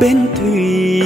bên thủy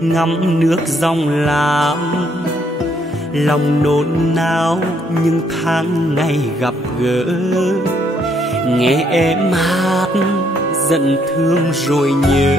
ngắm nước dòng lam lòng nôn nao những tháng ngày gặp gỡ. Nghe em hát, giận thương rồi nhớ.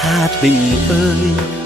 Hà tình ơi,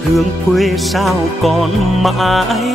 hương quê sao còn mãi?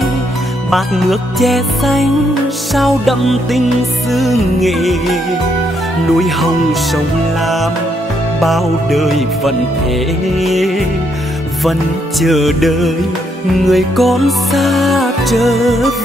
Bát nước che xanh, sao đậm tình xứ nghệ núi hồng sông lam, bao đời vẫn thế. Vẫn chờ đợi người con xa trở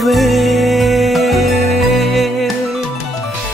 về.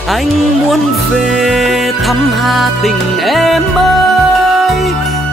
Anh muốn về thăm hà tình em ơi,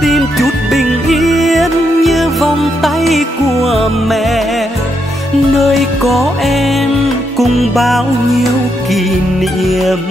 tìm chút bình yên như vòng tay của mẹ. Nơi có em cùng bao nhiêu kỷ niệm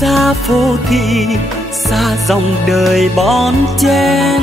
xa phố thị xa dòng đời bon chen.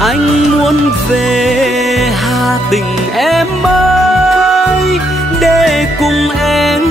Anh muốn về hà tình em ơi. Để cùng em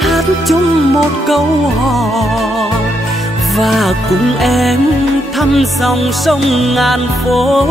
hát chung một câu hò. Và cùng em thăm dòng sông ngàn phố.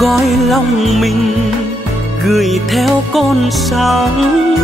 Gói lòng mình, gửi theo con sóng.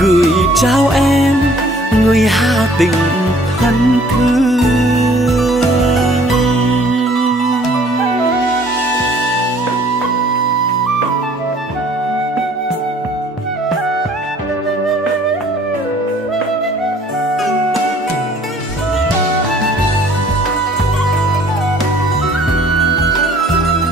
Gửi trao em người hà tình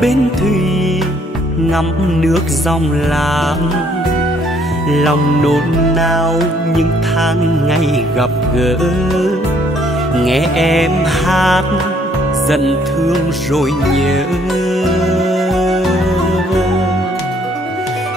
bên thủy ngắm nước dòng lam lòng nôn nao những tháng ngày gặp gỡ. Nghe em hát giận thương rồi nhớ.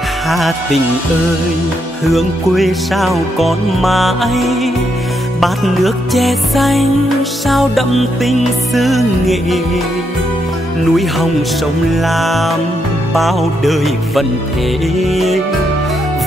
Hà tình ơi, hương quê sao còn mãi? Bát nước che xanh, sao đậm tình xứ nghệ núi hồng sông lam, bao đời vẫn thế.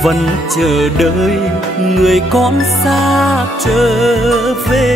Vẫn chờ đợi người con xa trở về.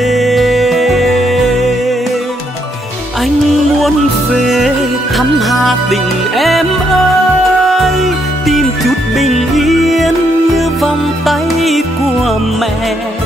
Anh muốn về thăm hà tình em ơi, tìm chút bình yên như vòng tay của mẹ.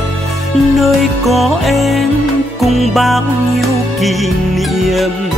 Nơi có em cùng bao nhiêu kỷ niệm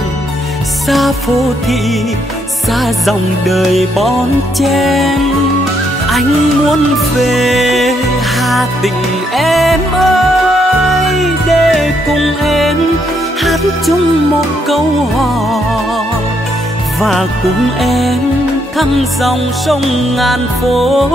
xa phố thị, xa dòng đời bon chen. Anh muốn về hà tình em ơi, để cùng em hát chung một câu hò. Và cùng em thăm dòng sông ngàn phố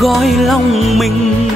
gói lòng mình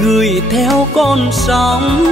gửi theo con sóng.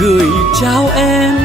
Gửi trao em,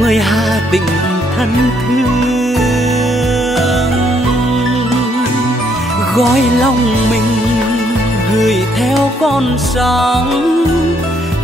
người hà tình thân thương. Gói lòng mình gửi theo con sóng,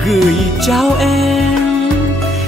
gửi trao em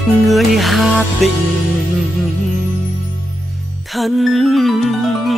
người hà tịnh thân.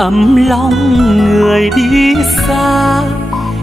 Ấm lòng người đi xa,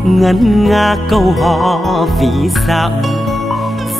ngân nga câu hò vì dặm.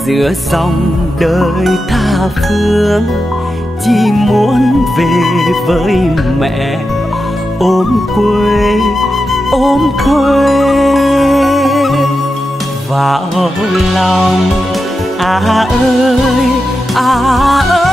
Giữa dòng đời tha phương, chỉ muốn về với mẹ. Ôm quê ôm quê. Vào lòng à ơi à ơi.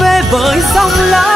Về với sông lam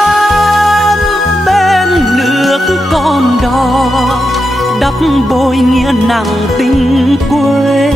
đắp bôi nghĩa nặng tình quê.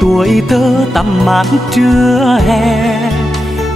Tuổi thơ tầm mát trưa hè,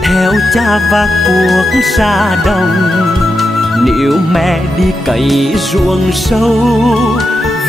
theo cha và cuộc xa đồng. Nếu mẹ đi cày ruộng sâu,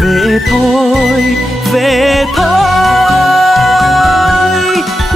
về thôi về thôi.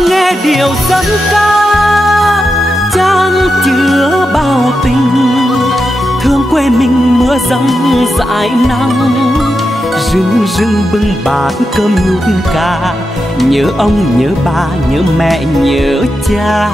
Nghe điều dân ca chan chứa bao tình quê mình mưa răng dãi nắng. Rừng rừng bưng bát cơm nhút ca nhớ ông, nhớ ba, nhớ mẹ, nhớ cha.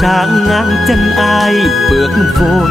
Sáng ngang chân ai bước vội,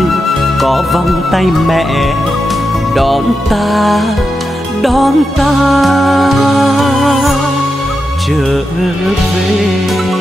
có vòng tay mẹ đón ta đón ta. Trở về.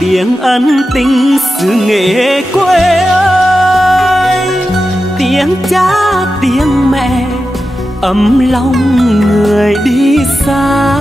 Tiếng ân tình xứ nghệ quê ơi. Tiếng cha, tiếng mẹ, ấm lòng người đi xa.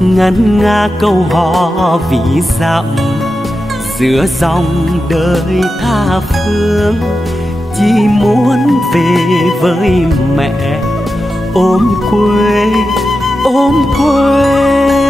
Ngân nga câu hò vì dặm, giữa dòng đời tha phương. Chỉ muốn về với mẹ, ôm quê ôm quê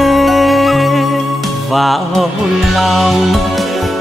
vào lòng.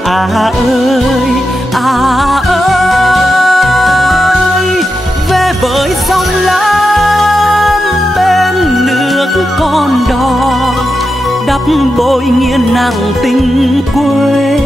À ơi à ơi, về với sông lam bên nước con đò, đắp bồi nghiêng nặng tình quê.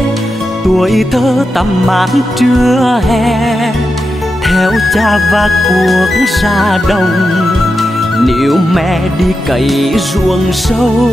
Tuổi thơ tầm mát trưa hè, theo cha và cuộc ra đồng. Nếu mẹ đi cày ruộng sâu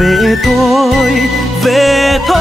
về thôi về thôi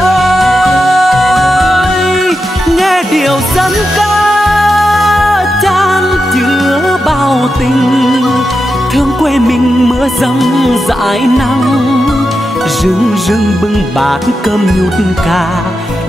nghe điều dân ca chan chứa bao tình, thương quê mình mưa dầm dãi nắng. Rừng rừng bưng bát cơm nhút ca,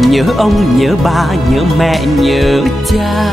nhớ ông, nhớ ba, nhớ mẹ, nhớ cha.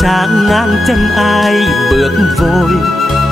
Sáng ngang chân ai bước vội,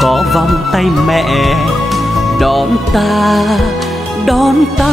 có vòng tay mẹ đón ta, đón ta.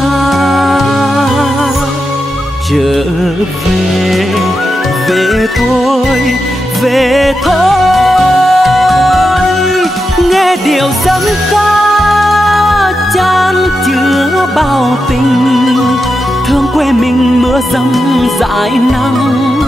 Trở về về thôi về thôi. Nghe điều dân ca, chan chứa bao tình. Thương quê mình mưa dầm dãi nắng.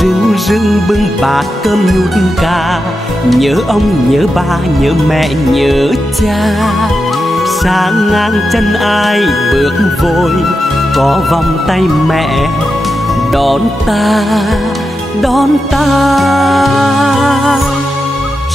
Rừng rừng bưng bát cơm nhút ca. Nhớ ông, nhớ ba, nhớ mẹ, nhớ cha xa ngang chân ai bước vội, có vòng tay mẹ đón ta đón ta.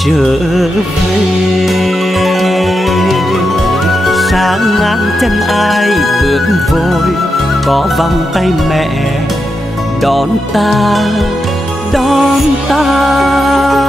Trở về. Xa ngang chân ai bước vội, có vòng tay mẹ đón ta đón ta.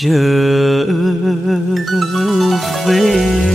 Trở về.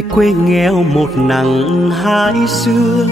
Nơi quê nghèo một nắng hai sương,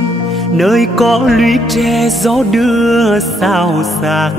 nơi có lũy tre gió đưa sao sạc,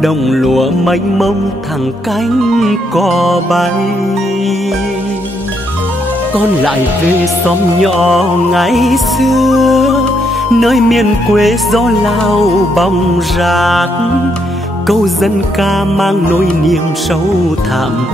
đồng lúa mênh mông thẳng cánh cò bay. Con lại về xóm nhỏ ngày xưa, nơi miền quê gió lao bóng rạc, câu dân ca mang nỗi niềm sâu thẳm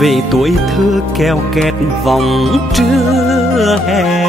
về tuổi thơ keo kẹt vòng trưa hè.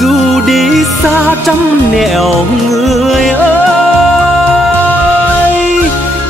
Dù đi xa trăm nẻo người ơi,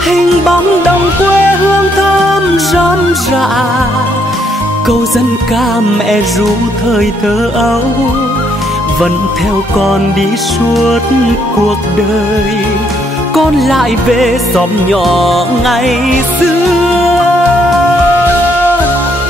hình bóng đồng quê hương thơm râm rạ câu dân ca mẹ ru thời thơ ấu, vẫn theo con đi suốt cuộc đời con lại về xóm nhỏ ngày xưa.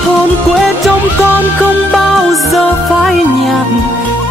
Hồn quê trong con không bao giờ phai nhạt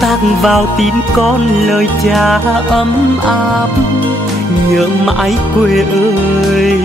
tác vào tim con lời cha ấm áp. Nhớ mãi quê ơi,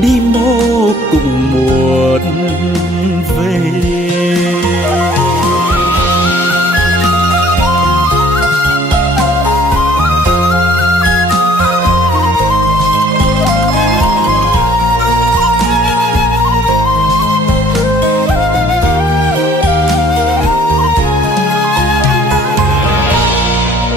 đi mô cùng muộn về.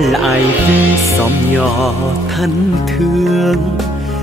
Lại về xóm nhỏ thân thương.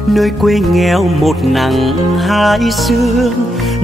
Nơi quê nghèo một nắng hai sương,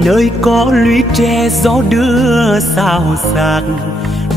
nơi có lũy tre gió đưa sao xạc.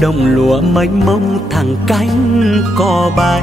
Đồng lúa mênh mông thẳng cánh cò bay.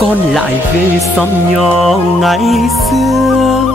Con lại về xóm nhỏ ngày xưa,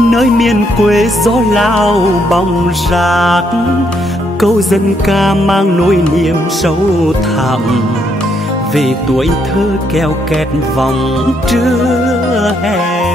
nơi miền quê gió lao bóng rạc câu dân ca mang nỗi niềm sâu thẳm. Về tuổi thơ keo kẹt vòng trưa hè.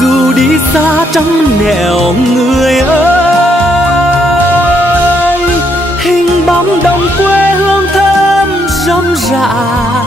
Dù đi xa trăm nẻo người ơi, hình bóng đồng quê hương thơm râm rạ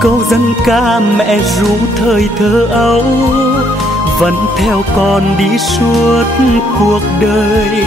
câu dân ca mẹ ru thời thơ ấu vẫn theo con đi suốt cuộc đời.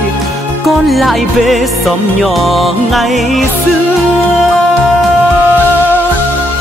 Con lại về xóm nhỏ ngày xưa.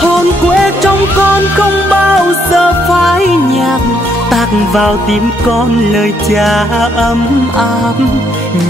Hồn quê trong con không bao giờ phai nhạt. Tạc vào tim con lời cha ấm áp.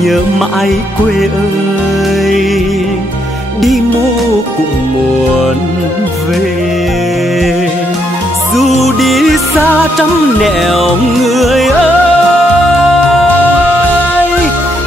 Nhớ mãi quê ơi, đi mô cũng muốn về dù đi xa trăm nẻo người ơi,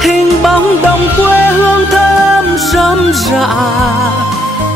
hình bóng đồng quê hương thơm râm rạ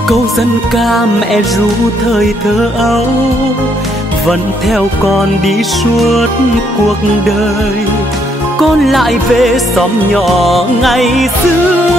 câu dân ca mẹ ru thời thơ ấu, vẫn theo con đi suốt cuộc đời. Con lại về xóm nhỏ ngày xưa.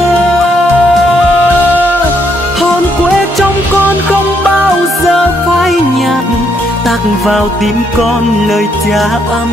Tạc vào tim con lời cha ấm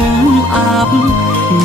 áp.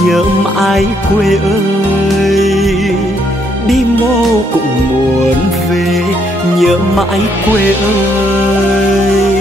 Nhớ mãi quê ơi, đi mô cũng muốn về. Nhớ mãi quê ơi.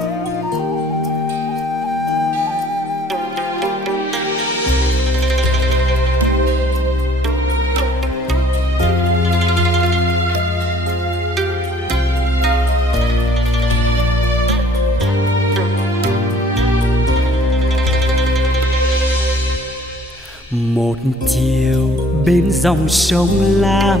Dòng sông lam,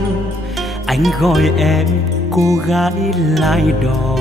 anh gọi em cô gái lai đò.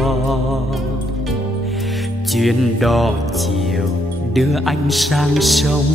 Chuyến đò chiều đưa anh sang sông,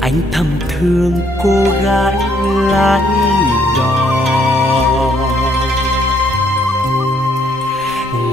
anh thầm thương cô gái lái đò.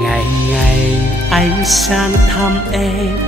Ngày ngày anh sang thăm em,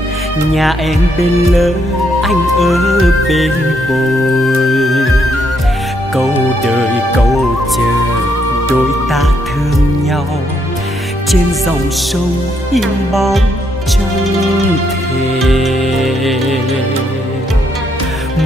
nhà em bên lớn anh ở bên bồi cầu chờ đôi ta thương nhau. Trên dòng sông im bóng chẳng thề.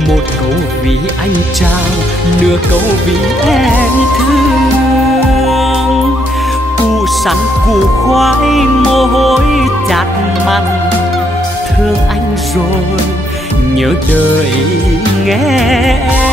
Một câu vì anh trao, nửa câu vì em thương. Củ sắn, củ khoai, mồ hôi chát mặn thương anh rồi, nhớ đời nghe em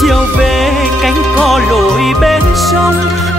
chiều về, cánh cò lội bên sông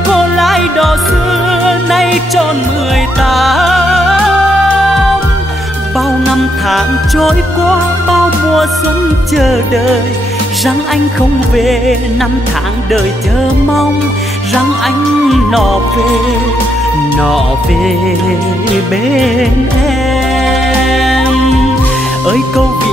cô lái đò xưa nay tròn mười tám. Bao năm tháng trôi qua, bao mùa xuân chờ đợi, rằng anh không về, năm tháng đời chờ mong, rằng anh nọ về nọ về bên em. Ơi, câu vì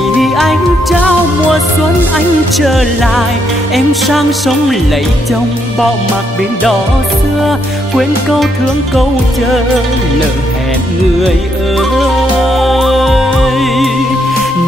anh trao mùa xuân anh trở lại. Em sang sông lấy chồng, bỏ mặc bên đó xưa. Quên câu thương, câu chờ lỡ hẹn người ơi.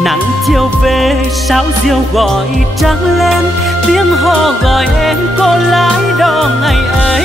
Nắng chiều về sao diều gọi trắng lên. Tiếng hò gọi em, cô lái đò ngày ấy.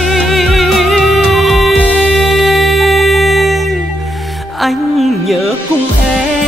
Anh nhớ cùng em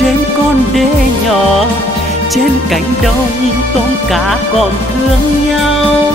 trên con đê nhỏ, trên cánh đồng tôm cá còn thương nhau.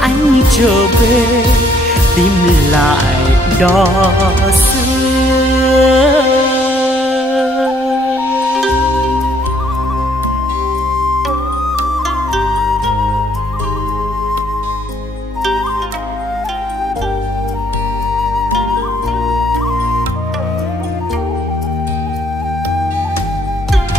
Anh trở về, tìm lại đó xưa.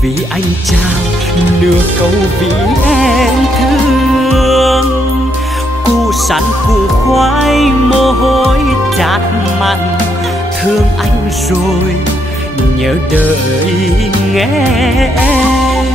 Vì anh trao nửa câu vì em thương. Củ sắn, củ khoai, mồ hôi chát mặn. Thương anh rồi, nhớ đợi nghe em.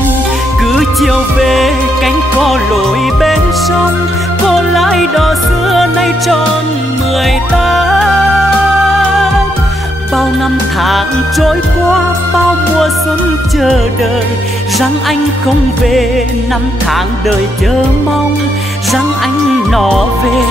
Cứ chiều về, cánh cò lội bên sông cô lái đò xưa nay tròn mười tám năm tháng trôi qua, bao mùa xuân chờ đợi. Rằng anh không về, năm tháng đời chờ mong. Rằng anh nọ về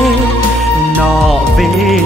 nọ về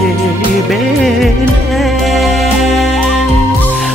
bên em.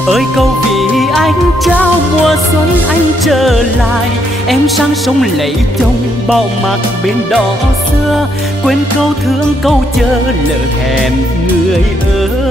Ơi câu vì anh trao mùa xuân anh trở lại. Em sang sông lấy chồng, bao mặc bên đó xưa quên câu thương, câu chờ lỡ hẹn người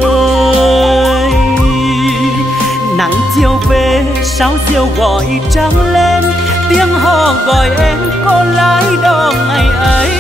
ơi. Nắng chiều về sao diều gọi trăng lên, tiếng hò gọi em cô lái đò ngày ấy.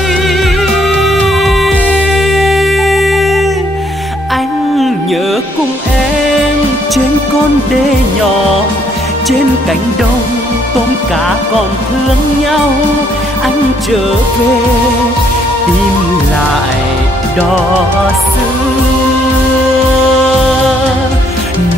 Anh nhớ cùng em trên con đê nhỏ, trên cánh đồng tôm cá còn thương nhau. Anh trở về tìm lại đó xưa.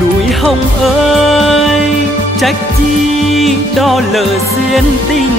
Núi hồng ơi, trách chi đó lỡ duyên tình,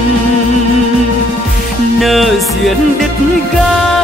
nợ duyên đứt gái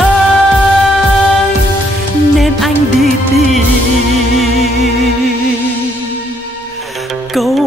nên anh đi tìm. Câu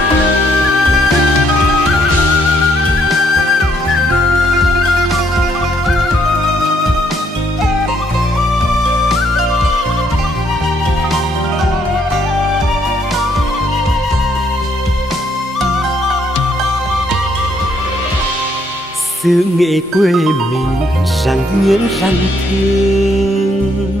rằng rằng thương.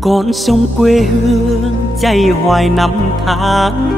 Con sông quê hương chảy hoài năm tháng.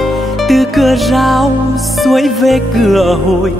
Từ cửa rào suối về cửa hồi,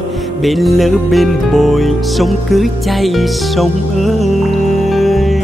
bên lỡ bên bồi sông cứ chảy sông ơi.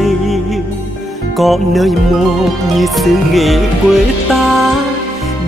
Có nơi mô như xứ nghệ quê ta,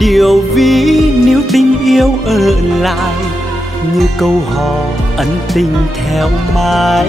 điều ví níu tình yêu ở lại. Như câu hò ân tình theo mãi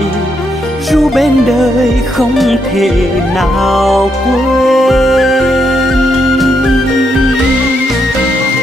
ru bên đời không thể nào quên.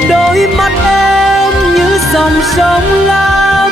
Đôi mắt em như dòng sông lam,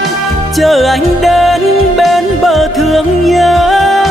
chờ anh đến bên bờ thương nhớ.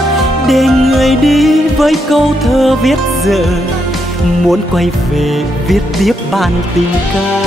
Để người đi với câu thơ viết giờ muốn quay về viết tiếp bản tình ca.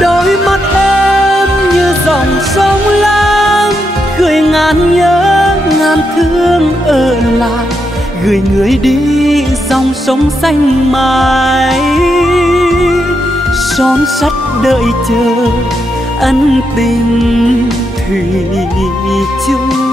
Đôi mắt sông lam gửi ngàn nhớ, ngàn thương ở lại, gửi người đi dòng sông xanh mãi. Son sắt đợi chờ ân tình thủy chung.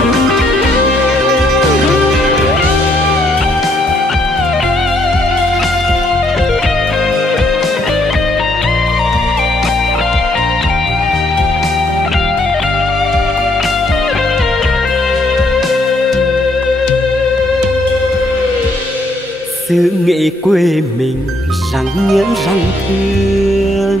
Sự nghĩ quê mình rằng nhớ rằng thương.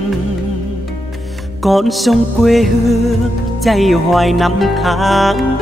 Con sông quê hương chảy hoài năm tháng.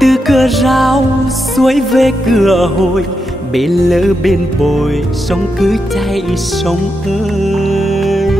Từ cửa rau suối về cửa hồi bên lỡ bên bồi sông cứ chảy sông ơi.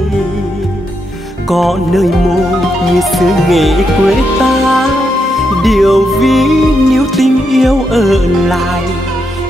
Có nơi mô như xứ nghệ quê ta, điều ví níu tình yêu ở lại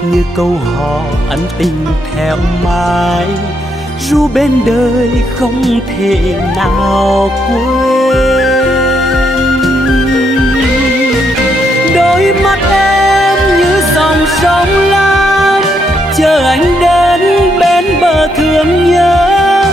như câu hò ân tình theo mãi. Ru bên đời không thể nào quên. Đôi mắt em như dòng sông lam, chờ anh đến bên bờ thương nhớ.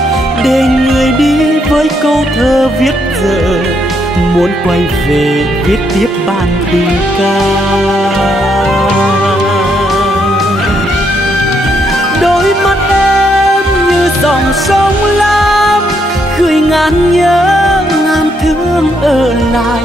Để người đi với câu thơ viết giờ muốn quay về viết tiếp bản tình ca. dòng sông lam, gửi ngàn nhớ, ngàn thương ở lại,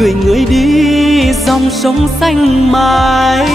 gửi người đi dòng sông xanh mãi.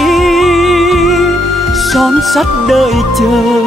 Son sắt đợi chờ,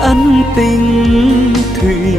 ân tình thủy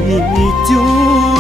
chung.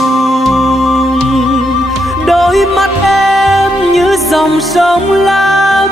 Đôi mắt em như dòng sông lam,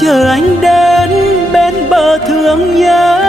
chờ anh đến bên bờ thương nhớ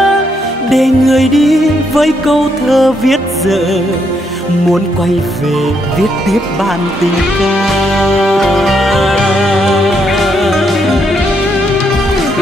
để người đi với câu thơ viết giờ muốn quay về viết tiếp bản tình ca.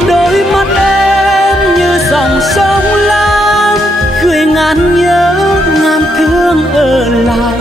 Đôi mắt em như dòng sông lam, gửi ngàn nhớ, ngàn thương ở lại,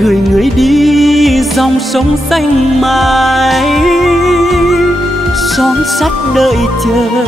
gửi người đi dòng sông xanh mãi. Son sắt đợi chờ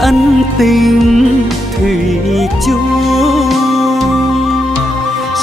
ân tình thủy chung.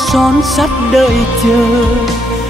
Son sắt đợi chờ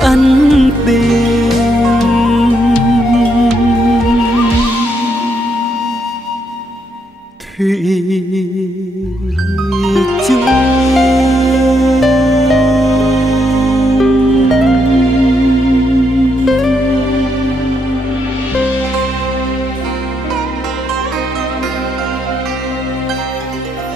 ân tình.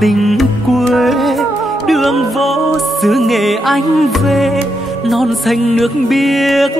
Tình quê, đường vô xứ nghệ anh về, non xanh nước biếc,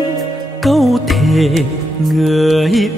câu thề người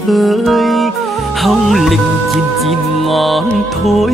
ơi. Hồng linh chín chín ngọn thôi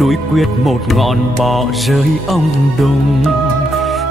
núi quyết một ngọn bỏ rơi ông đùng.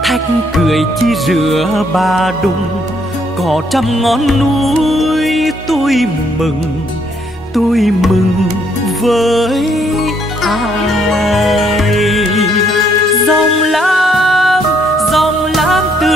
Thách cười chi rửa ba đùng, có trăm ngọn núi, tôi mừng tôi mừng với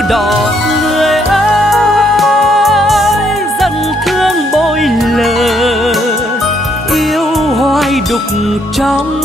đỏ người ơi dần thương bôi lờ, yêu hoài đục trong,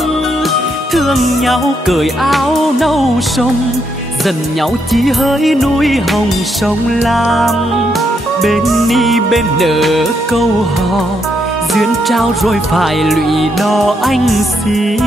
thương nhau cởi áo nâu sông, dần nhau chỉ hỡi núi hồng sông lam. Bên ni bên nở câu hò, duyên trao rồi phải lụy đò anh xin.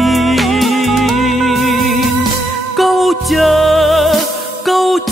Câu chờ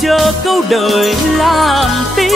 chờ câu đời làm tin.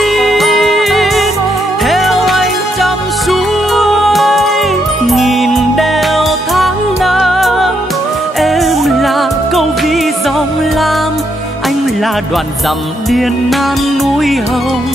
Theo anh trăm suối, nghìn đèo tháng năm, em là câu vi dòng lam, anh là đoàn dặm điên nan núi hồng.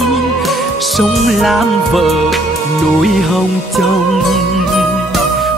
Sông lam vợ, núi hồng chồng.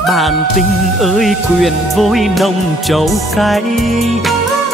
Bàn tình ơi, quyền vôi nồng trầu cay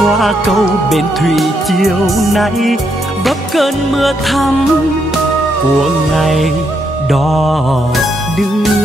qua câu bên thủy chiều nay vấp cơn mưa thắm của ngày đò đưa.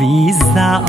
Ví dặm.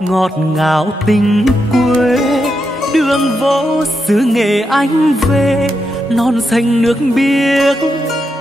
Ngọt ngào tình quê, đường vô xứ nghệ anh về, non xanh nước biếc,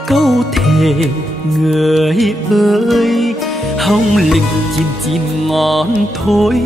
câu thề người ơi. Hồng linh chín chín ngọn thôi,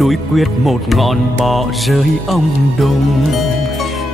núi quyết một ngọn bỏ rơi ông đùng.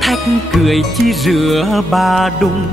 Thách cười chi rửa ba đùng,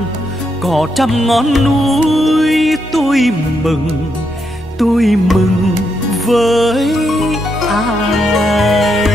có trăm ngọn núi tôi mừng tôi mừng với ai?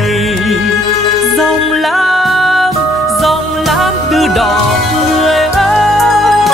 Dòng lam dòng lam từ đỏ người ơi.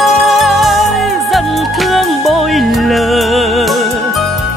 Dần thương bôi lờ,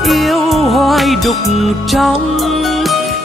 yêu hoài đục trong.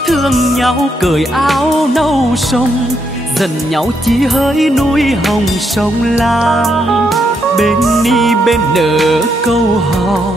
Thương nhau cởi áo nâu sông, dần nhau chỉ hỡi núi hồng sông lam. Bên ni bên nở câu hò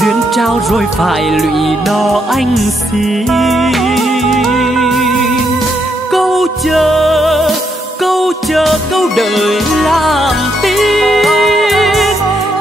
duyên trao rồi phải lụy đo anh xin câu chờ câu chờ, câu đời làm tin.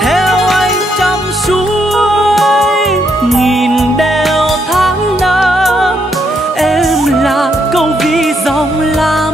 Theo anh trăm suối, nghìn đèo tháng năm. Em là câu vi dòng lam,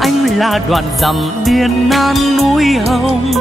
anh là đoàn dằm điên nan núi hồng.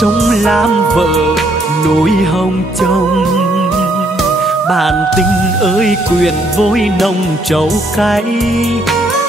Sông lam vợ núi hồng chồng bàn tình ơi, quyền vôi nồng trầu cay.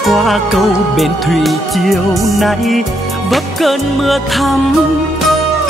Qua câu bến thủy chiều nay, vấp cơn mưa thắm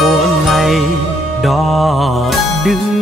của ngày đò đưa.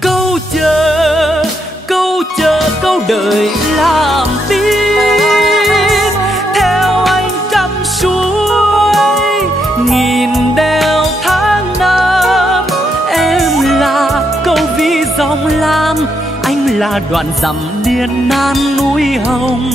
Câu chờ câu chờ, câu đời làm tin là đoạn dặm điên nan núi hồng.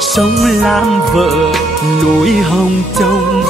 Sông lam vợ núi hồng chồng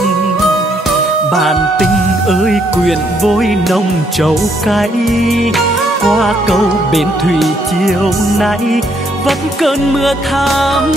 bàn tình ơi quyện vôi nồng trầu cay. Qua câu bến thủy chiều nay, vẫn cơn mưa thắm.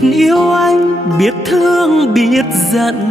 Yêu anh biết thương biết giận.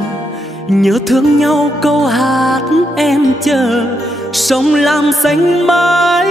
Nhớ thương nhau câu hát em chờ. Sông lam xanh mãi,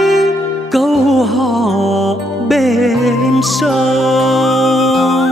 câu hò bên sông.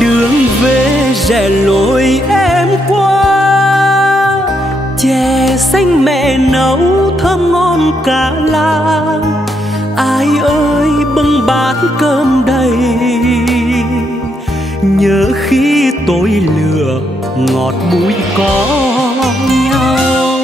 Đường về rẽ lối em qua. Chè xanh mẹ nấu thơm ngon cả làng ơi bưng bát cơm đầy. Nhớ khi tôi lừa ngọt bụi có nhau.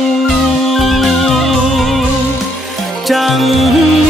Chẳng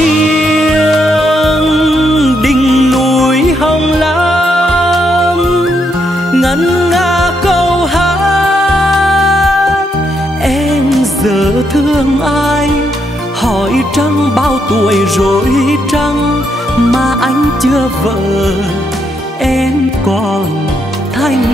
tuổi rồi trăng mà anh chưa vợ, em còn thanh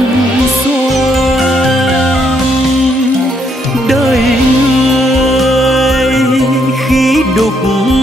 xuân. Đời người khi đục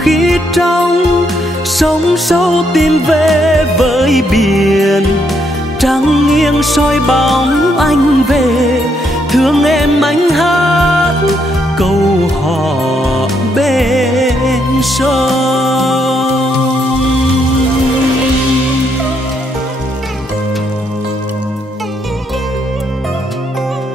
khi trong, sống sâu tìm về với biển. Trăng nghiêng soi bóng anh về, thương em anh hát câu hò bên sông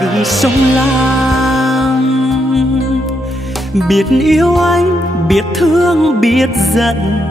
gái sông lam. Biết yêu anh, biết thương, biết giận,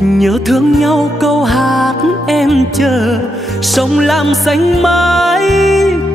nhớ thương nhau câu hát em chờ. Sông lam xanh mãi,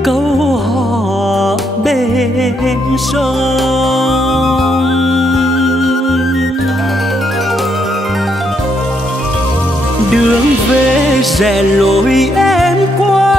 câu hò bên sông. Đường về rẽ lối em qua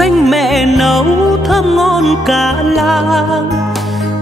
xanh mẹ nấu thơm ngon cả làng.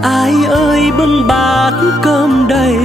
Ai ơi, bưng bát cơm đầy.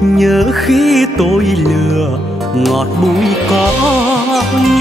Nhớ khi tôi lừa, ngọt bùi có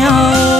nhau.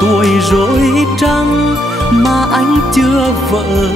Tuổi rối trăng mà anh chưa vợ,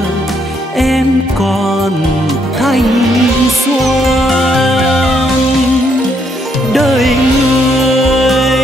em còn thanh xuân. Đời người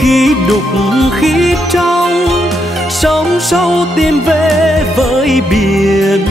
khi đục khi trong sóng sâu tìm về với biển.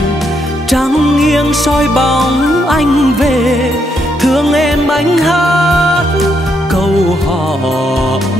Trăng nghiêng soi bóng anh về, thương em anh hát câu hò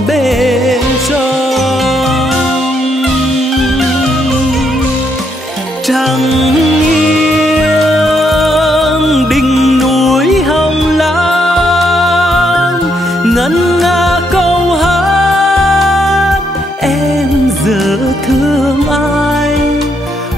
bên. Trăng nghiêng, đỉnh núi hồng lam ngân nga câu hát. Em giờ thương ai?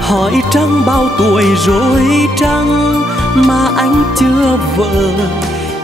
Hỏi trăng bao tuổi rồi trăng mà anh chưa vợ?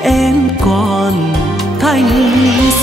Em còn thanh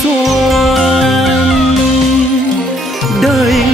xuân. Đời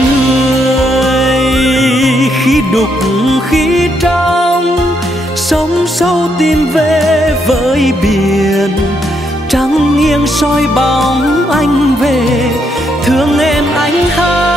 khi trong sóng sâu tìm về với biển, trắng nghiêng soi bóng anh về, thương em anh hát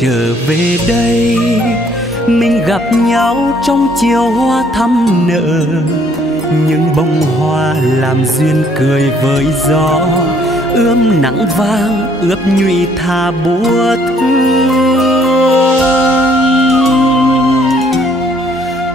trở về đây. Mình gặp nhau trong chiều hoa thăm nở, những bông hoa làm duyên cười với gió. Ươm nắng vang, ướp nhụy thà búa thương.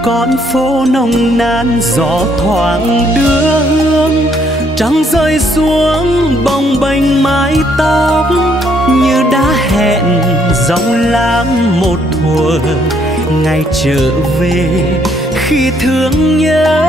Con phố nồng nàn, gió thoảng đưa hương trăng rơi xuống, bồng bềnh mái tóc, như đã hẹn dòng lam một thuở. Ngày trở về, khi thương nhớ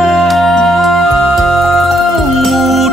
ngút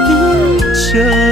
trời.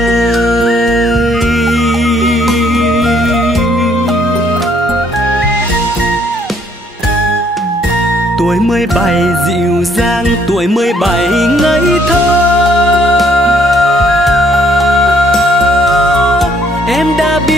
Tuổi mười bảy dịu dàng, tuổi mười bảy ngây thơ.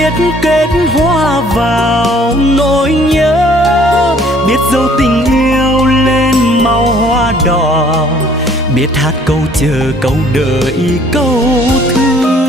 Biết kết hoa vào nỗi nhớ, biết dấu tình yêu lên màu hoa đỏ, biết hát câu chờ câu đợi câu thương.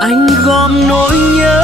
Anh gom nỗi nhớ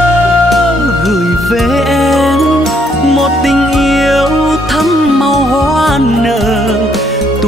gửi về em, một tình yêu thắm màu hoa nở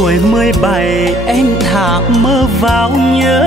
tuổi mười bảy, em thả mơ vào nhớ.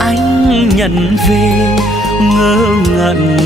Anh nhận về, ngơ ngẩn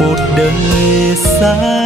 một đời xa.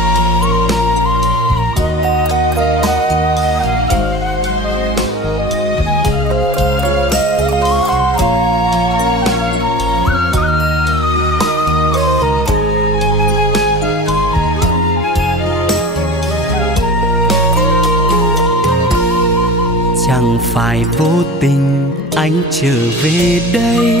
Phải vô tình anh trở về đây.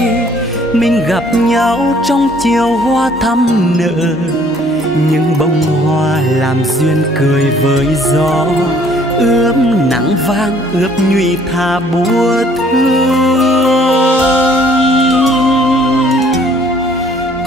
Mình gặp nhau trong chiều hoa thăm nở. Những bông hoa làm duyên cười với gió. Ướm nắng vang, ướp nhụy tha búa thương.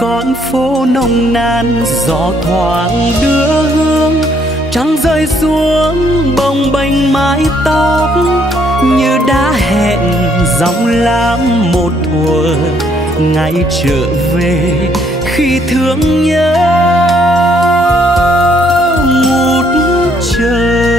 Con phố nồng nàn, gió thoảng đưa hương. Trăng rơi xuống, bồng bềnh mái tóc như đã hẹn dòng lam một thuở, ngày trở về khi thương nhớ ngút trời.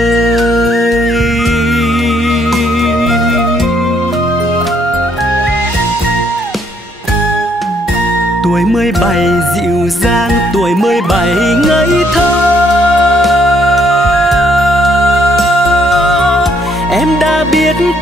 Tuổi mười bảy dịu dàng, tuổi mười bảy ngây thơ.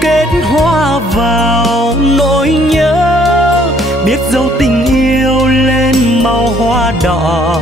Kết hoa vào nỗi nhớ. Biết dấu tình yêu lên màu hoa đỏ.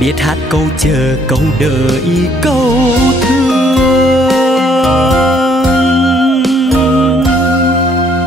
Biết hát câu chờ, câu đợi, câu thương.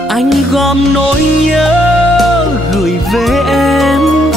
Anh gom nỗi nhớ, gửi về em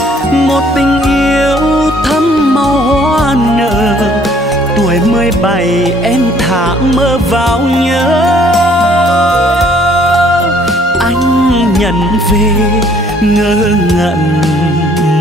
một tình yêu thắm màu hoa nở. Tuổi mười bảy, em thả mơ vào nhớ. Nhận về ngơ ngẩn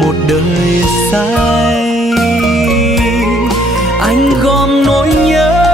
một đời say. Anh gom nỗi nhớ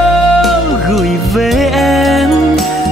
gửi về em,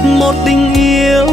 một tình yêu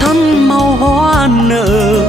thắm màu hoa nở.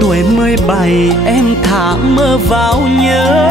Tuổi mười bảy, em thả mơ vào nhớ.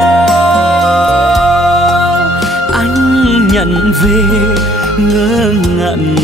Anh nhận về ngơ ngẩn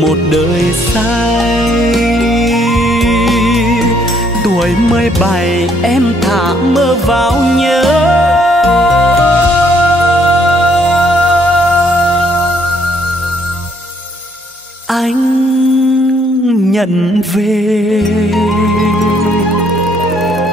một đời say tuổi mười bảy, em thả mơ vào nhớ. Anh nhận về,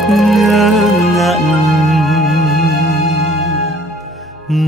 ngơ ngẩn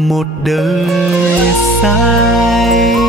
một đời say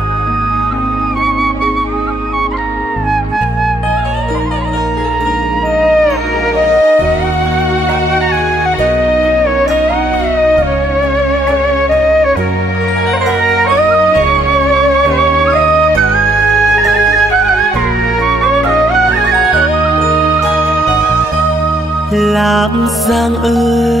Lam Giang ơi,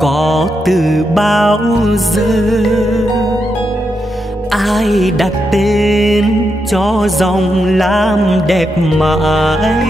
có từ bao giờ? Ai đặt tên cho dòng lam đẹp mãi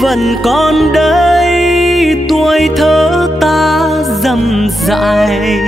vẫn còn đây, tuổi thơ ta dầm dại,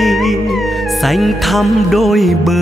xanh thắm đôi bờ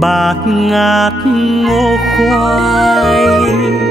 bạt ngát ngô khoai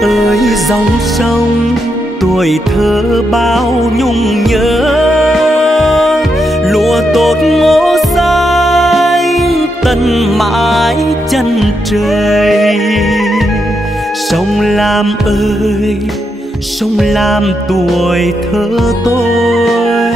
ơi, dòng sông tuổi thơ bao nhung nhớ. Lúa tốt ngô xanh, tận mãi chân trời. Sông lam ơi, sông lam tuổi thơ tôi.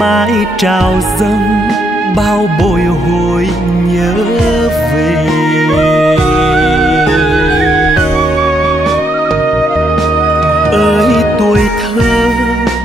Mãi trào dâng, bao bồi hồi nhớ về. Ơi, tuổi thơ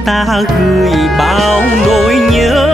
ta gửi bao nỗi nhớ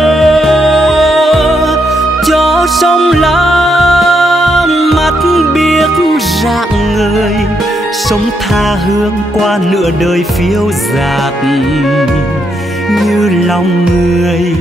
cho sông lam, mắt biếc rạng người sống tha hương qua nửa đời phiêu dạt. Như lòng người,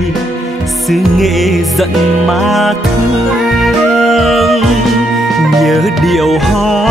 xứ nghệ giận ma thương. Nhớ điệu ho,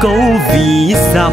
câu vì dặm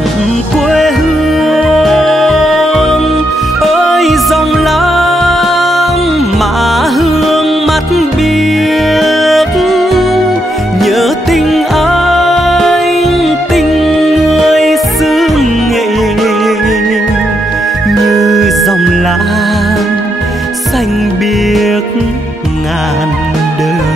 quê hương.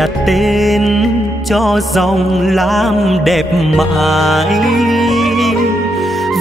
Đặt tên cho dòng lam đẹp mãi.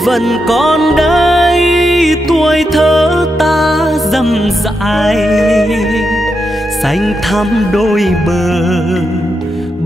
Vẫn còn đây tuổi thơ ta dầm dại, xanh thắm đôi bờ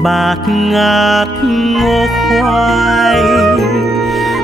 bạt ngát ngô khoai.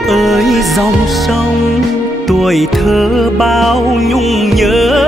Ơi, dòng sông tuổi thơ bao nhung nhớ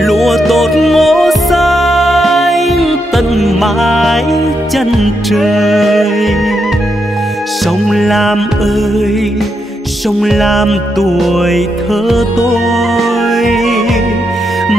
lúa tốt ngô xanh mãi chân trời. Sông lam ơi, sông lam tuổi thơ tôi,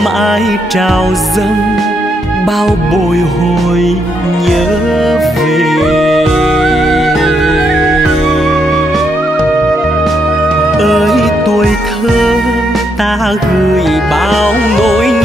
mãi trào dâng bao bồi hồi nhớ về. Ơi, tuổi thơ ta gửi bao nỗi nhớ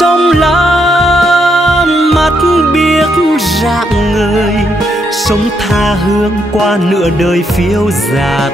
sông lá, mắt biếc rạng người sống tha hương qua nửa đời phiêu dạt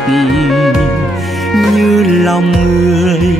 như lòng người,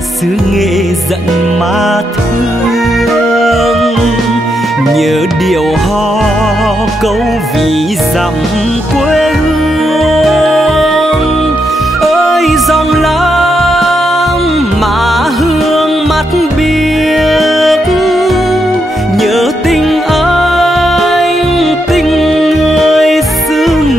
xứ nghệ giận ma thương. Nhớ điệu ho, câu vì dặm quê hương.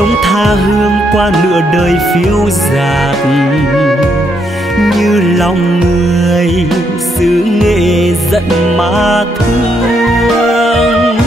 Sống tha hương qua nửa đời phiêu dạt như lòng người, xứ nghệ giận mà thương.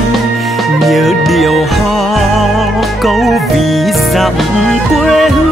Nhớ điệu ho câu vì dặm quê hương.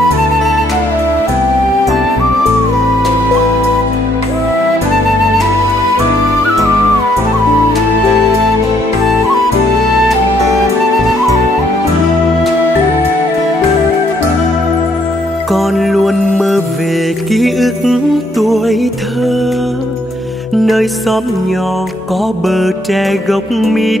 Gốc mít,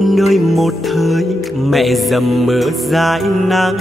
nơi một thời mẹ dầm mưa dãi nắng.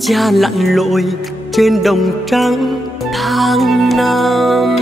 Cha lặn lội trên đồng trắng tháng năm.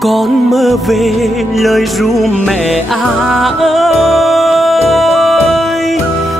Con mơ về lời ru mẹ à ơi.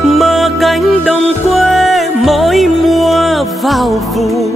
Mơ cánh đồng quê mỗi mùa vào vụ,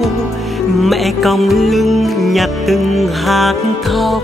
mẹ còng lưng nhặt từng hạt thóc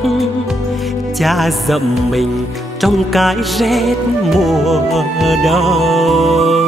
cha dậm mình trong cái rét mùa đông.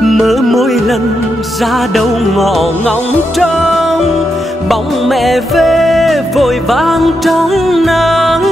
Mơ mỗi lần ra đầu ngõ ngóng trông, bóng mẹ về vội vang trong nắng.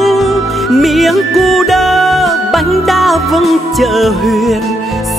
Miếng cu đơ bánh đa vâng chợ huyền,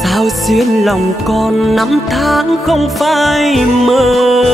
sao xuyên lòng con năm tháng không phai mơ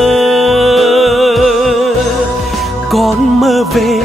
con mơ về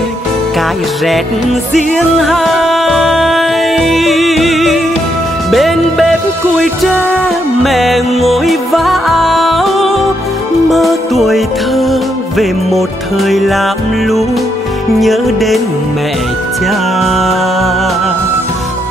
cái rét riêng hai. Bên bếp củi tre mẹ ngồi vá áo, mơ tuổi thơ về một thời làm lũ nhớ đến mẹ cha.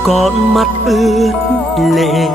Con mắt ướt lệ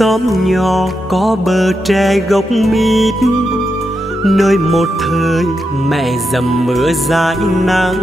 xóm nhỏ có bờ tre gốc mít, nơi một thời mẹ dầm mưa dãi nắng.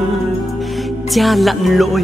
Cha lặn lội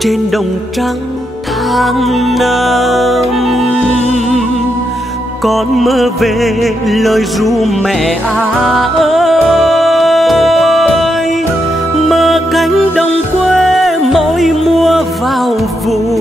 trên đồng trắng tháng năm. Con mơ về lời ru mẹ à ơi. Mơ cánh đồng quê mỗi mùa vào vụ,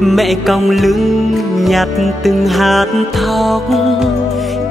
mẹ còng lưng nhặt từng hạt thóc.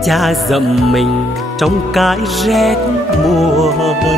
Cha dậm mình trong cái rét mùa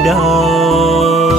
đông.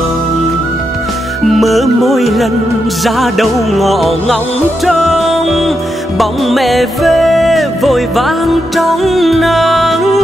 Mơ mỗi lần ra đầu ngõ ngóng trông. Bóng mẹ về vội vang trong nắng.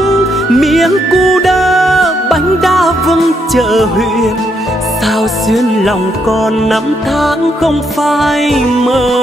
Miếng cu đơ bánh đa vâng chợ huyện sao xuyên lòng con năm tháng không phai mơ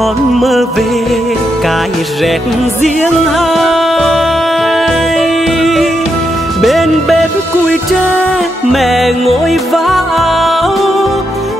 con mơ về cái rét riêng hai bên bếp củi tre, mẹ ngồi vá áo.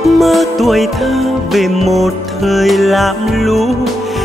Mơ tuổi thơ về một thời làm lũ,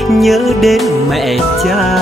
nhớ đến mẹ cha.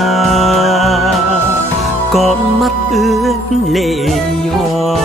Con mắt ướt lệ nhòa.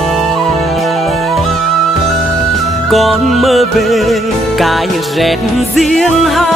Con mơ về cái rét riêng hai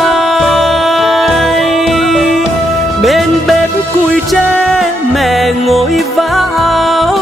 tuổi trẻ mẹ ngồi vá áo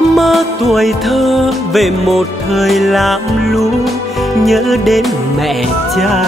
mơ tuổi thơ về một thời làm lũ, nhớ đến mẹ cha.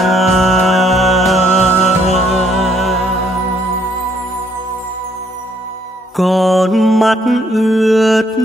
Con mắt ướt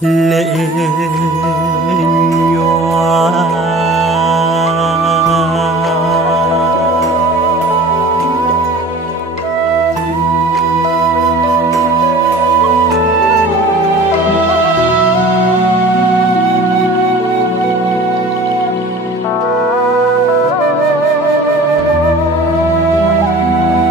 lệ.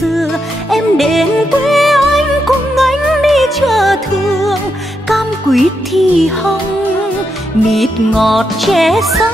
Xưa, em đến quê anh cùng anh đi chờ thương cam quýt thì hồng, mịt ngọt che xanh.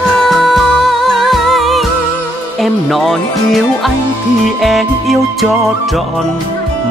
Em nói yêu anh thì em yêu cho trọn.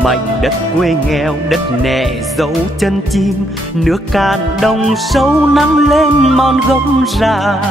Mảnh đất quê nghèo, đất nẻ dấu chân chim. Nước cạn đồng sâu nắng lên mòn gốc già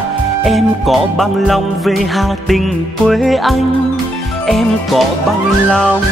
em có bằng lòng về hà tình quê anh em có bằng lòng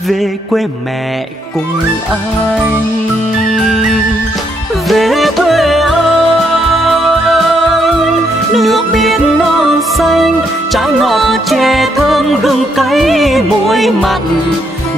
về quê mẹ cùng anh. Về quê anh, nước biển non xanh, trái ngọt chè thơm gừng cay muối mặn.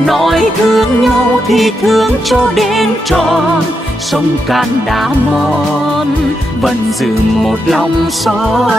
Nói thương nhau thì thương cho đến tròn, sông cạn đá mòn vẫn giữ một lòng son.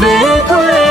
Về quê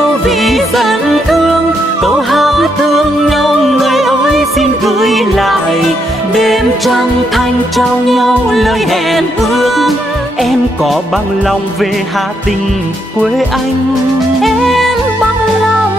câu vị dẫn thương câu hát thương nhau người ơi xin gửi lại. Đêm trăng thanh trao nhau lời hẹn ước. Em có bằng lòng về hà tình quê anh. Em bằng lòng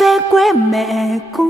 về quê mẹ cùng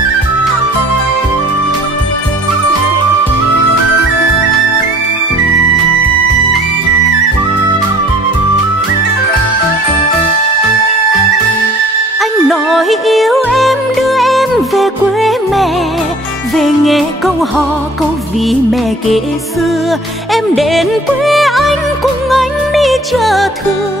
câu hò, câu vì mẹ kể xưa. Em đến quê anh cùng anh đi chờ thương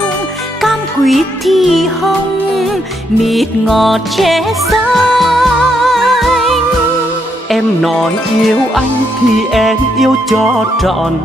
cam quýt thì hồng, mịt ngọt che xanh. Em nói yêu anh thì em yêu cho trọn.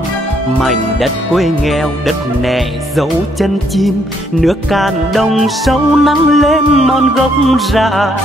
Mảnh đất quê nghèo, đất nẻ dấu chân chim. Nước cạn đồng sâu nắng lên mòn gốc già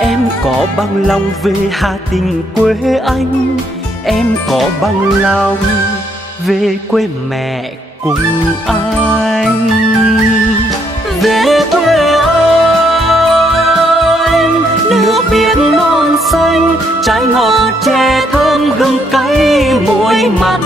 em có bằng lòng về hà tình quê anh. Em có bằng lòng về quê mẹ cùng anh. Về quê anh, nước biển non xanh, trái ngọt tre thơm gừng cay muối mặn.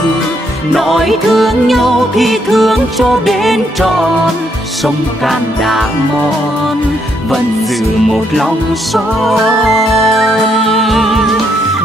Nói thương nhau thì thương cho đến trọn, sông cạn đã mòn vẫn giữ một lòng son.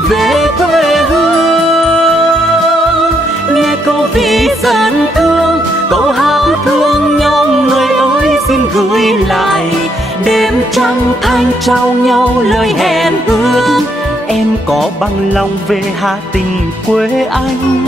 Về quê hương, nghe câu ví dân thương, câu hát thương nhau, người ơi xin gửi lại. Đêm trăng thanh trao nhau lời hẹn ước. Em có bằng lòng về hà tình quê anh.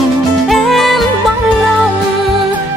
Em bằng lòng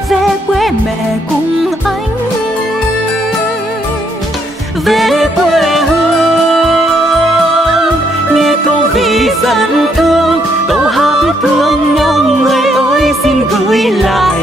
về quê mẹ cùng về quê hương. Nghe câu ví dân thương, câu hát thương nhau, người ơi xin gửi lại.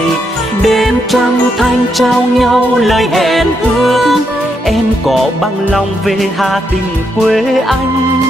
Đêm trăng thanh trao nhau lời hẹn ước. Em có bằng lòng về hà tình quê anh.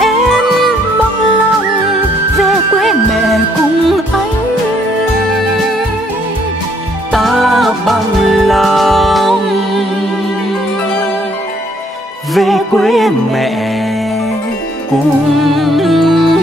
Em bằng lòng về quê mẹ cùng anh. Ta bằng lòng về quê mẹ cùng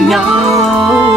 nhau.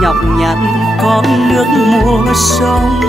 Nhọc nhằn con nước mùa sông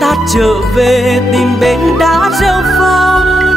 ta trở về tìm bến đá rêu phong,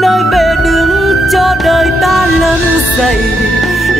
nơi bề đứng cho đời ta lớn dậy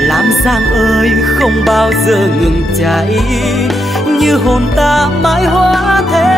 làm giang ơi, không bao giờ ngừng cháy như hồn ta mãi hóa thế.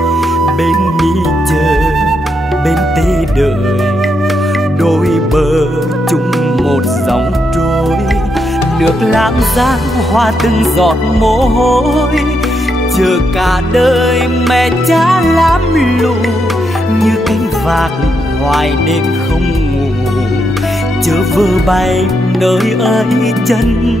Bay nơi ấy chân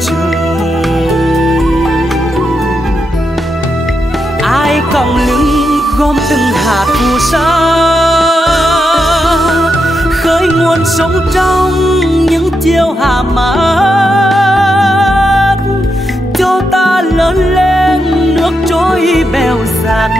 trời. Ai còng lưng gom từng hạt phù sa khơi nguồn sống trong những chiều hà mát. Cho ta lớn lên nước trôi bèo dạt,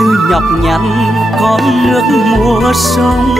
từ nhọc nhằn con nước mùa sông.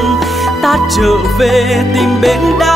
Ta trở về tìm bến đá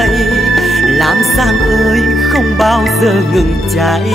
đây làm giang ơi, không bao giờ ngừng cháy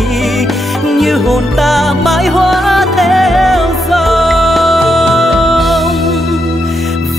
như hồn ta mãi hóa theo dòng.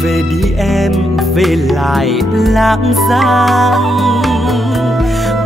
Về đi em, về lại lãng giang.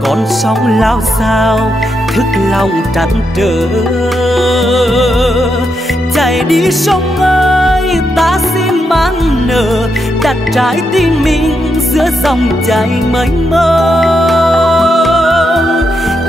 Con sóng lao sao thức lòng trăn trở. Chạy đi sông ơi, ta xin mang nở đặt trái tim mình giữa dòng chảy mênh mông.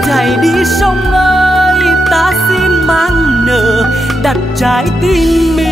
Chảy đi sông ơi, ta xin mang nở đặt trái tim mình.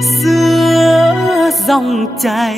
Giữa dòng chảy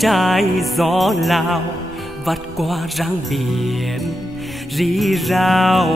trái trai gió lao vắt qua răng biển, rì rào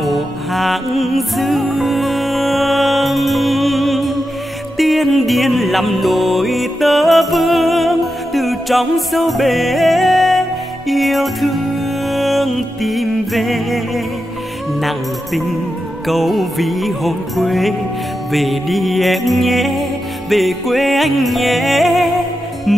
hãng dương. Tiên điên làm nổi tơ vương, từ trong sâu bể yêu thương tìm về. Nặng tình câu ví hồn quê, về đi em nhé, về quê anh nhé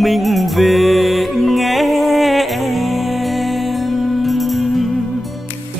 mình về nghe em.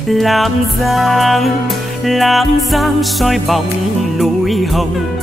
Làm giang làm giang soi bóng núi hồng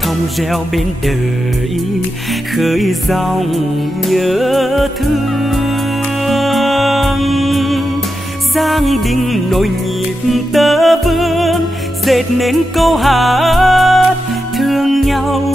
thông reo bên đời, khơi dòng nhớ thương. Giang đình nổi nhịp tơ vương, dệt nên câu hát, thương nhau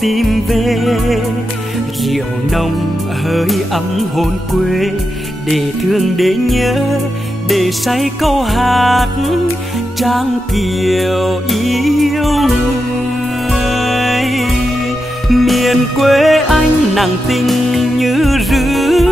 tìm về chiều nồng hơi ấm hồn quê, để thương để nhớ, để say câu hát trang kiều yêu người. Miền quê anh nặng tình như rứa,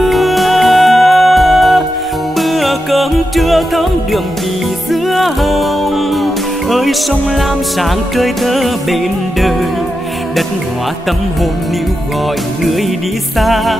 bữa cơm trưa thơm đường bì dứa hồng. Ơi sông lam sáng trời thơ bên đời đất hóa tâm hồn níu gọi người đi xa,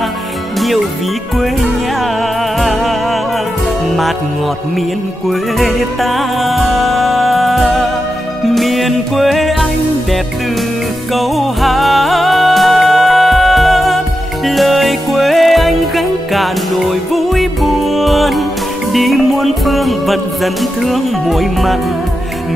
điệu ví quê nhà. Mạt ngọt miền quê ta, miền quê anh đẹp từ câu hát. Lời quê anh gánh cả nỗi vui buồn, đi muôn phương vẫn dẫn thương muối mặn.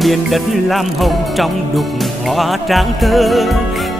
Miền đất lam hồng trong đục hoa tráng thơ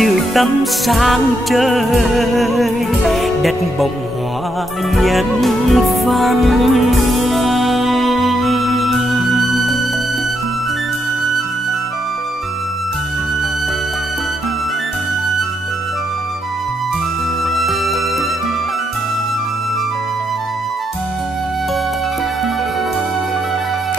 chữ tâm sáng trời đất bồng hoa nhân văn.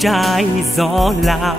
Trái trai gió lao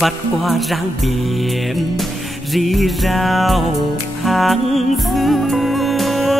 vắt qua rang biển, rì rào hàng dương.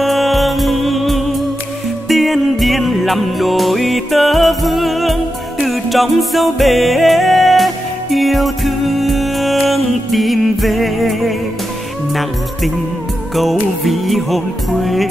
Tiên điên làm nổi tơ vương, từ trong sâu bể yêu thương tìm về. Nặng tình câu ví hồn quê,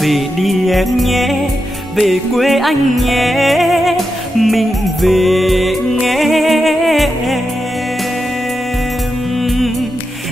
về đi em nhé, về quê anh nhé mình về nghe em.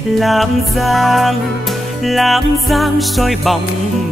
Làm giang làm giang soi bóng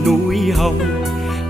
núi hồng,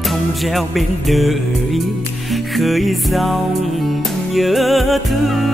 thông reo bên đời, khơi dòng nhớ thương.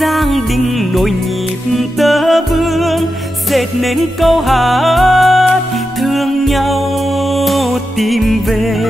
Giang đình nổi nhịp tơ vương, dệt nên câu hát, thương nhau tìm về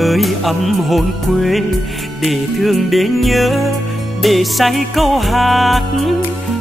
hơi ấm hồn quê, để thương để nhớ, để say câu hát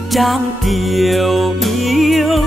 trang kiều yêu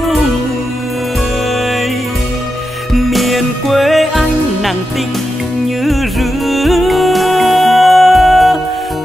người. Miền quê anh nàng tinh như rứa,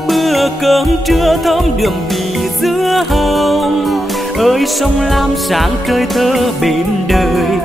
bữa cơm trưa thơm đượm bì dứa hồng. Ơi, sông lam sáng trời thơ bên đời,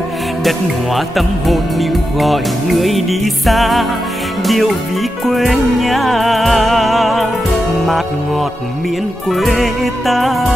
đất hóa tâm hồn níu gọi người đi xa điều ví quê nhà mạt ngọt miền quê ta.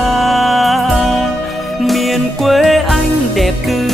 Miền quê anh đẹp từ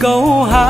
câu hát,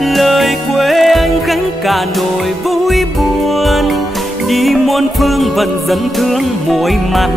lời quê anh gánh cả nỗi vui buồn. Đi muôn phương vẫn dẫn thương muối mặn,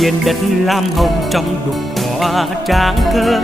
miền đất lam hồng trong đục hoa tráng thơ,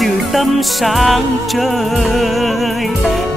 trừ tâm sáng trời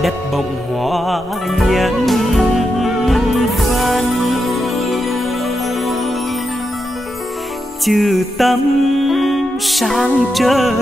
đất bồng hoa nhân văn. Chữ tâm sáng trời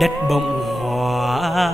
đất bồng hoa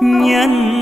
nhân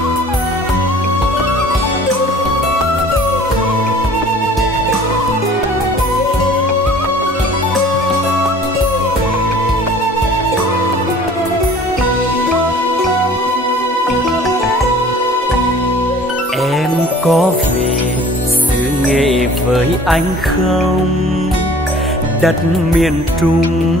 đất miền trung,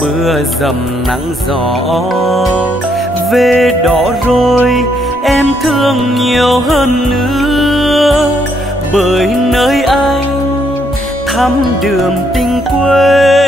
mưa dầm nắng gió. Về đó rồi em thương nhiều hơn nữa, bởi nơi anh thăm đường tình quê.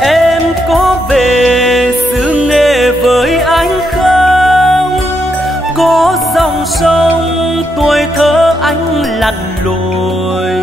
Em có về xứ nghệ với anh không? Có dòng sông tuổi thơ anh lặn lội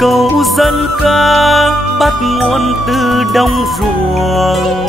câu dân ca bắt nguồn từ đông ruộng.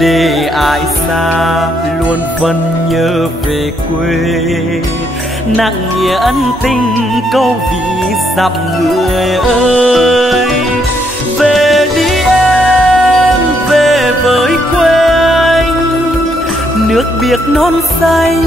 Để ai xa luôn vẫn nhớ về quê. Nặng nghĩa ân tình câu vì dặm người ơi. Về đi em, về với quê anh nước biếc non xanh,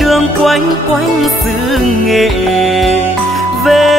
đường quanh quanh xứ nghệ. Về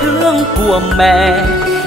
thương của mẹ.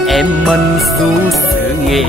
Em mân du xứ nghệ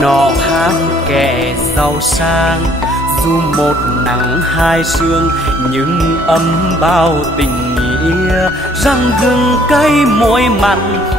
nọ ham kẻ giàu sang. Dù một nắng hai sương, nhưng ấm bao tình nghĩa. Răng gừng cay môi mặn,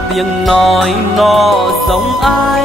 tiếng nói nó giống ai?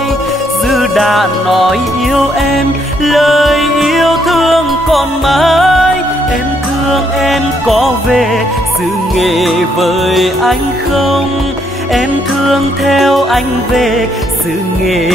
Dư đã nói yêu em, lời yêu thương còn mãi. Em thương em có về, sự nghệ với anh không? Em thương theo anh về sự nghề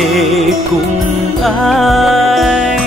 cùng anh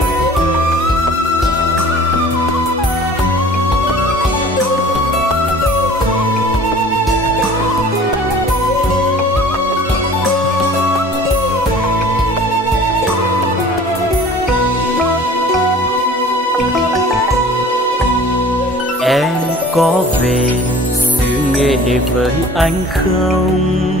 với anh không?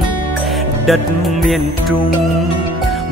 Đất miền trung,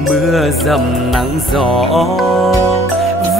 mưa dầm nắng gió.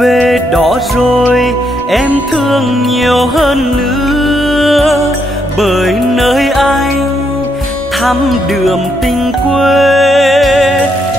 Về đó rồi, em thương nhiều hơn nữa. Bởi nơi anh thăm đường tình quê.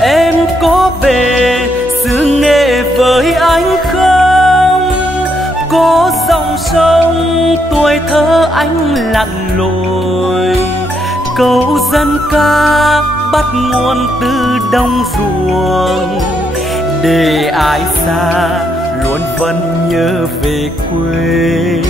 Em có về xứ nghệ với anh không? Có dòng sông, tuổi thơ anh lặn lội câu dân ca bắt nguồn từ đông ruộng. Để ai xa luôn vẫn nhớ về quê.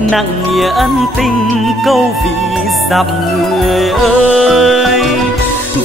Nặng nghĩa ân tình câu vị dặm người ơi.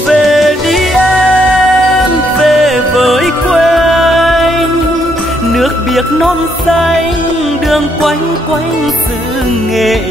Về đi em, về với quê anh nước biếc non xanh đường quanh quanh xứ nghệ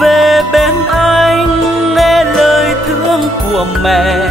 về bên anh, nghe lời thương của mẹ.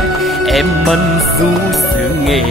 Em mân du xứ nghệ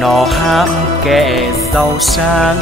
nó ham kẻ giàu sang.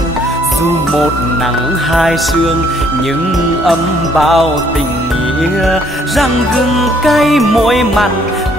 Dù một nắng hai sương, nhưng âm bao tình nghĩa. Răng gừng cay môi mặn,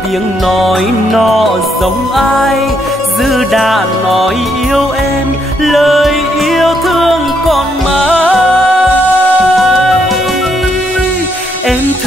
tiếng nói nó giống ai. Dư đã nói yêu em, lời yêu thương còn mãi.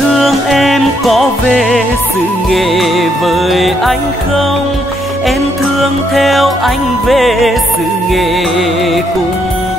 Thương em có về sự nghề với anh không em thương theo anh về sự nghề cùng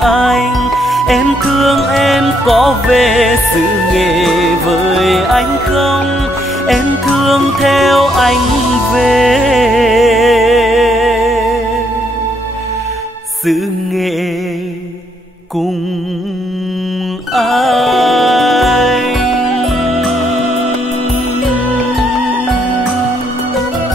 anh em thương em có về sự nghề với anh không em thương theo anh về sự nghề.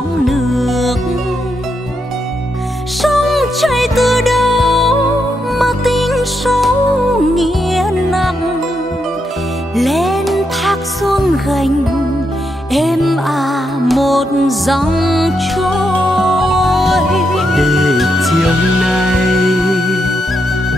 Sóng nước. Sông chảy từ đâu mà tình sâu nghĩa nặng lên thác xuống gành em à một dòng trôi để chiều nay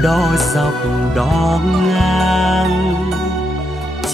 đo dọc đo ngang,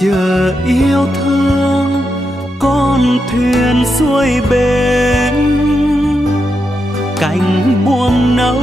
chờ yêu thương thuyền xuôi bến. Cánh buồm nâu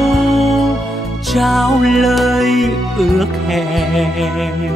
trao lời ước hẹn.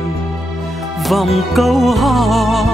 Vòng câu hò,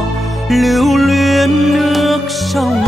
lưu luyến nước sông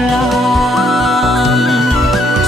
lam.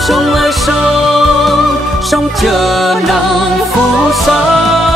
Sông ơi, sông sông chờ nắng phú sa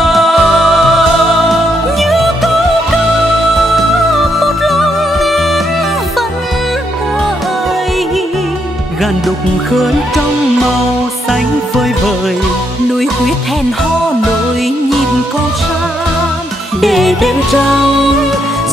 đục khơi trong màu xanh vơi vời. Núi quyết hẹn hò nổi nhịp câu sang để đêm trăng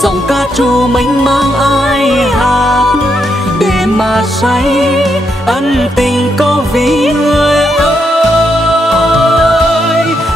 giọng ca trù mênh mang ai hát. Để mà say ân tình có vì người ơi.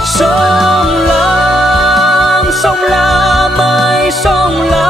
Sông lam sông lam ơi sông lam.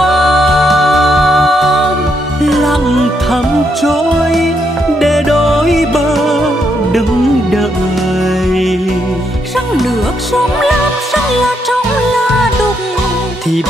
Lặng thầm trôi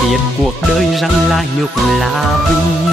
biết cuộc đời răng là nhục là vinh.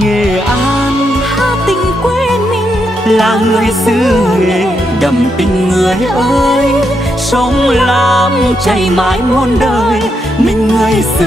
Nghệ an hà tình quê mình là người xứ nghệ đậm tình người ơi. Sông lam chảy mãi muôn đời, mình người xứ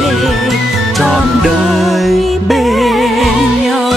nghệ, trọn đời bên nhau.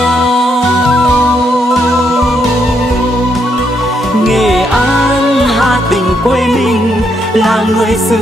Nghệ là người xứ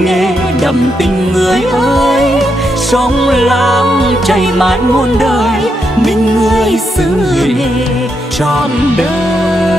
nghề đậm tình người ơi. Sống lam chảy mãi muôn đời, mình người xứ nghề trọn đời.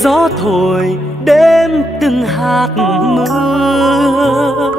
Gió thổi, đêm từng hạt mưa.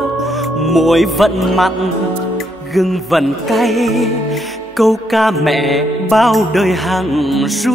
Muối vẫn mặn, gừng vẫn cay, câu ca mẹ bao đời hàng ru.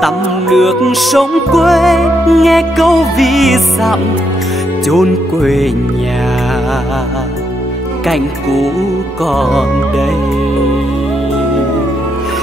Tắm nước sông quê, nghe câu vi dặm chôn quê nhà cảnh cũ còn đây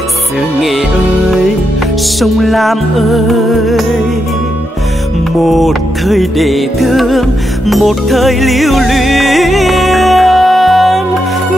sự nghệ ơi sông lam ơi. Một thời để thương, một thời lưu luyến.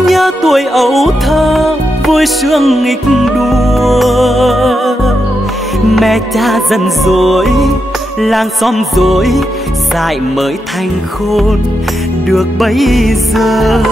Nhớ tuổi ấu thơ, vui sướng nghịch đùa mẹ cha dần dối, làng xóm dối, dại mới thành khôn, được bây giờ.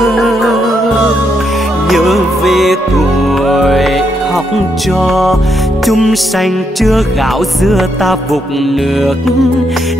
Nhớ về tuổi học trò chung sành chưa gạo dưa ta vục nước.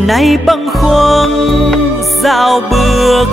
Nay băng khoang dạo bước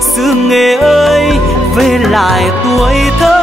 xưa nghề ơi, về lại tuổi thơ.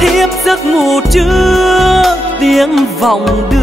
Thiếp giấc ngủ chưa tiếng vọng đưa.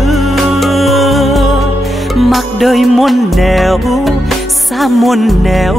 Mặc đời muôn nẻo, xa muôn nẻo,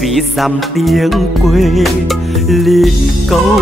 vì dằm tiếng quê, ly câu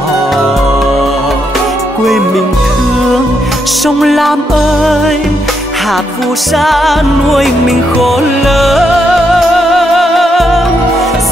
hò quê mình thương. Sông lam ơi, hạt phù sa nuôi mình khổ lớn.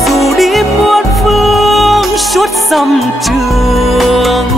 Dù đi muôn phương suốt dòng trường,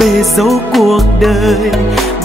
bề dấu cuộc đời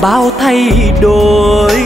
bao thay đổi.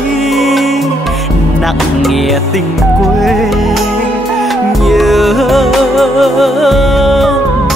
Nặng nghĩa tình quê, nhớ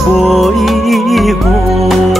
bồi hồi.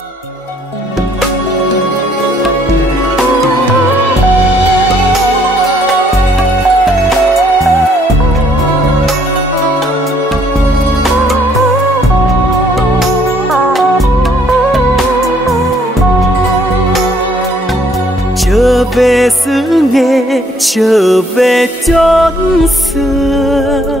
Trở về chốn xưa.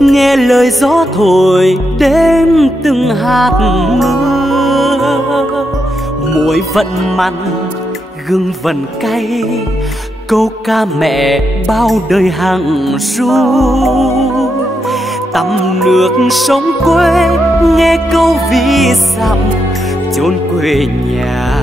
Nghe lời gió thổi đêm từng hạt mưa. Muối vẫn mặn, gừng vẫn cay, câu ca mẹ bao đời hàng ru. Tắm nước sông quê, nghe câu vi dặm chốn quê nhà.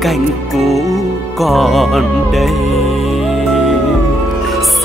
Cảnh cũ còn đây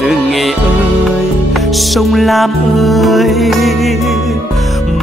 xứ ơi, sông lam ơi.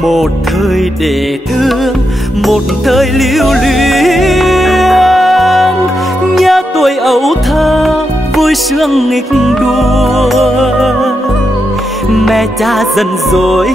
Một thời để thương, một thời lưu luyến. Nhớ tuổi ấu thơ, vui sướng nghịch đua. Mẹ cha dần dối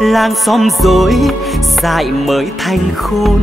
làng xóm dối dại mới thành khôn.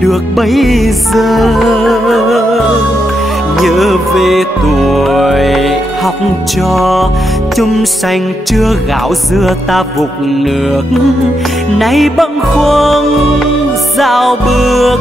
Được bây giờ, nhớ về tuổi học trò. Chum xanh chưa gạo dưa ta vục nước. Nay bâng khuâng dạo bước.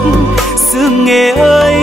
Xưa nghề ơi,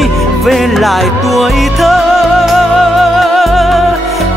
về lại tuổi thơ.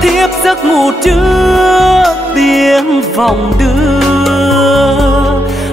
Thiếp giấc ngủ trước, tiếng vòng đưa.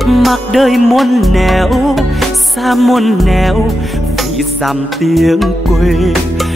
Mặc đời muôn nẻo, xa muôn nẻo, vì dằm tiếng quê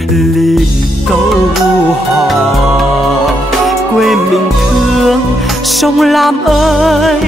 ly câu hò. Quê mình thương, sông lam ơi,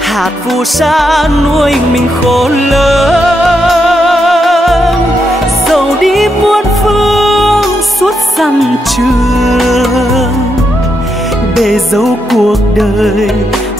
hạt phù sa nuôi mình khổ lớn. Dầu đi muôn phương, suốt dặm trường. Bề dấu cuộc đời,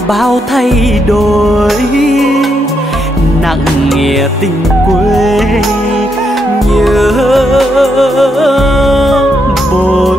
bao thay đổi. Nặng nghĩa tình quê, nhớ bồi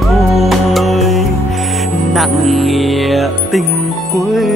hồi. Nặng nghĩa tình quê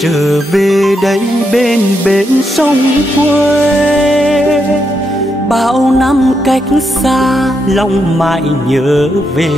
trở về đây bên bến sông quê. Bao năm cách xa, lòng mãi nhớ về.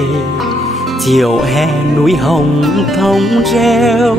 Chiều hè núi hồng thông reo,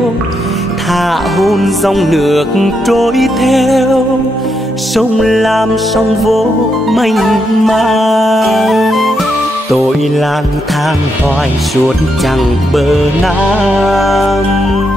thả hôn dòng nước trôi theo. Sông lam sông vô mênh mang. Tôi lang thang hoài suốt chẳng bờ nam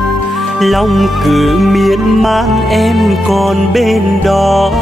lòng cứ miên man em còn bên đó.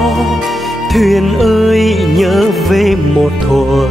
Thuyền ơi, nhớ về một thuở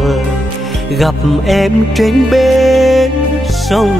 gặp em trên bến sông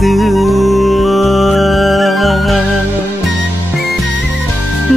xưa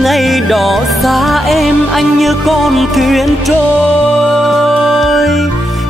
ngày đó xa em, anh như con thuyền trôi.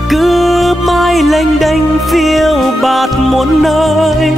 Cứ mãi lênh đênh phiêu bạt muôn nơi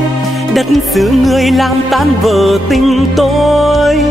đất xứ người làm tan vỡ tình tôi,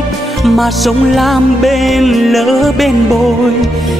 mà sông làm bên lỡ bên bồi.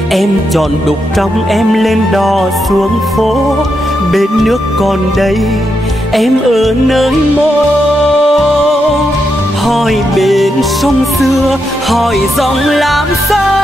Em chọn đục trong em lên đò xuống phố, bên nước còn đây em ở nơi mô. Hỏi bên sông xưa, hỏi dòng làm sai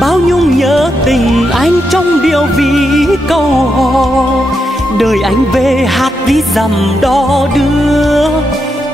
bao nhung nhớ tình anh trong điều vì câu hò. Đời anh về hát ví dặm đo đưa,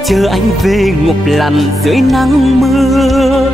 chờ anh về ngục lằn dưới nắng mưa.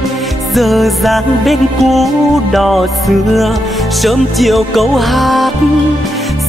Giờ dáng bên cũ đò xưa, sớm chiều câu hát,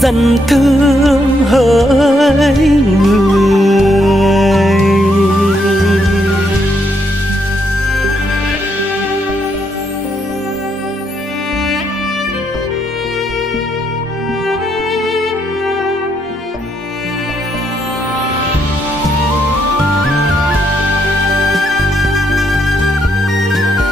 dần thương hỡi người.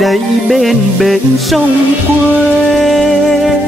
Đây bên bên sông quê.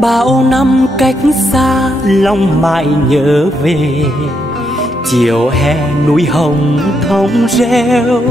Bao năm cách xa, lòng mãi nhớ về. Chiều hè núi hồng thông reo,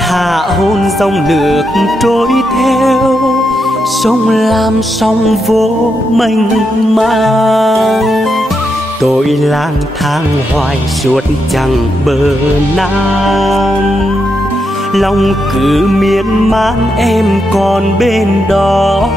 thả hôn dòng nước trôi theo. Sông lam sông vô mênh mang. Tôi lang thang hoài suốt chẳng bờ nam lòng cứ miên man em còn bên đó.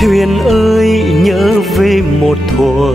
Thuyền ơi, nhớ về một thuở,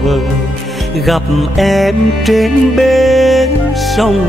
gặp em trên bến sông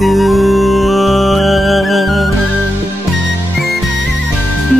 xưa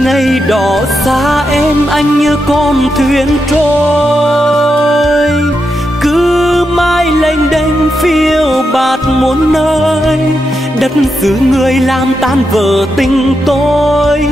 ngày đỏ xa em anh như con thuyền trôi, cứ mãi lênh đênh phiêu bạt muôn nơi đất xứ người làm tan vỡ tình tôi,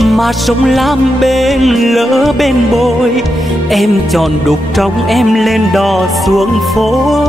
mà sông lam bên lỡ bên bồi. Em chọn đục trong em lên đò xuống phố,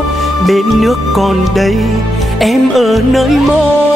bên nước còn đây em ở nơi mô.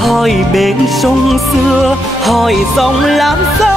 Hỏi bên sông xưa, hỏi dòng lam sai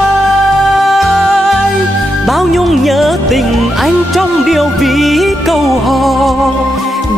bao nhung nhớ tình anh trong điều ví câu hò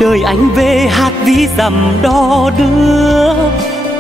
đời anh về hát ví dầm đo đưa.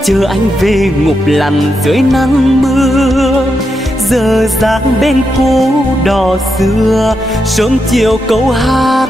Chờ anh về ngục lằn dưới nắng mưa. Giờ dáng bên cũ đò xưa. Sớm chiều câu hát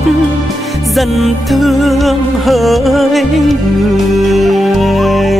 dần thương hỡi người.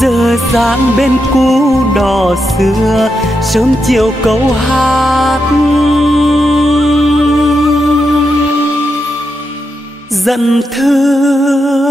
Giờ dáng bên cũ đò xưa. Sớm chiều câu hát dần thương.